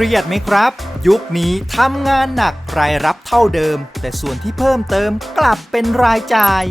รียดไหมครับ ยุคนี้ทำงานหนักรายรับเท่าเดิม แต่ส่วนที่เพิ่มเติมกลับเป็นรายจ่าย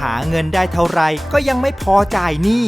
หาเงินได้เท่าไรก็ยังไม่พอจ่ายหนี้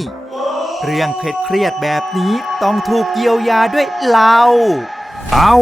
เรื่องเครียดๆแบบนี้ต้องถูกเยียวยาด้วยเหล้าเอา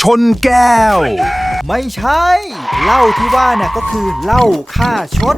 ชนแก้ว ไม่ใช่เหล้าที่ว่าน่ะก็คือเหล้าค่าชด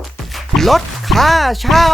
ลดค่าเช่า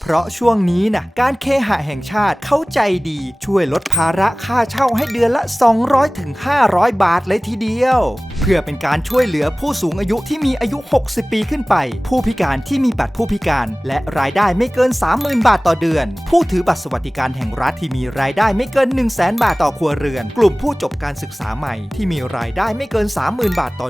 เพราะช่วงนี้นะการเคหะแห่งชาติเข้าใจดีช่วยลดภาระค่าเช่าให้เดือนละ 200ถึง500 บาทเลยทีเดียว เพื่อเป็นการช่วยเหลือผู้สูงอายุที่มีอายุ 60 ปีขึ้นไป ผู้พิการที่มีบัตรผู้พิการ และรายได้ไม่เกิน 30,000 บาทต่อเดือน ผู้ถือบัตรสวัสดิการแห่งรัฐที่มีรายได้ไม่เกิน 1 0 0 0 0แบาทต่อครัวเรือน กลุ่มผู้จบการศึกษาใหม่ ที่มีรายได้ไม่เกิน 30,000 บาทต่อ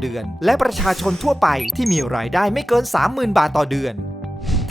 เดือน และประชาชนทั่วไปที่มีรายได้ไม่เกิน 30,000 บาทต่อเดือน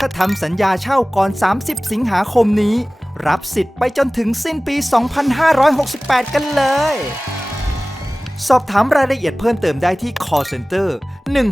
าทำสัญญาเช่าก่อน 30 สิงหาคมนี้ รับสิทธิ์ไปจนถึงสิ้นปี 2568 กันเลย สอบถามรายละเอียดเพิ่มเติมได้ที่ call center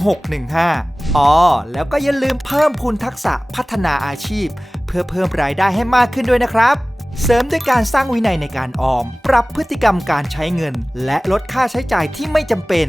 1615 อ๋อ แล้วก็อย่าลืมเพิ่มพูนทักษะพัฒนาอาชีพ เพื่อเพิ่มรายได้ให้มากขึ้นด้วยนะครับเสริมด้วยการสร้างวินัยในการออม ปรับพฤติกรรมการใช้เงิน และลดค่าใช้จ่ายที่ไม่จำเป็น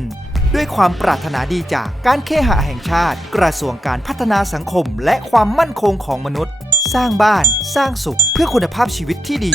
ด้วยความปรารถนาดีจากการเคหะแห่งชาติ กระทรวงการพัฒนาสังคม และความมั่นคงของมนุษย์ สร้างบ้าน สร้างสุข เพื่อคุณภาพชีวิตที่ดี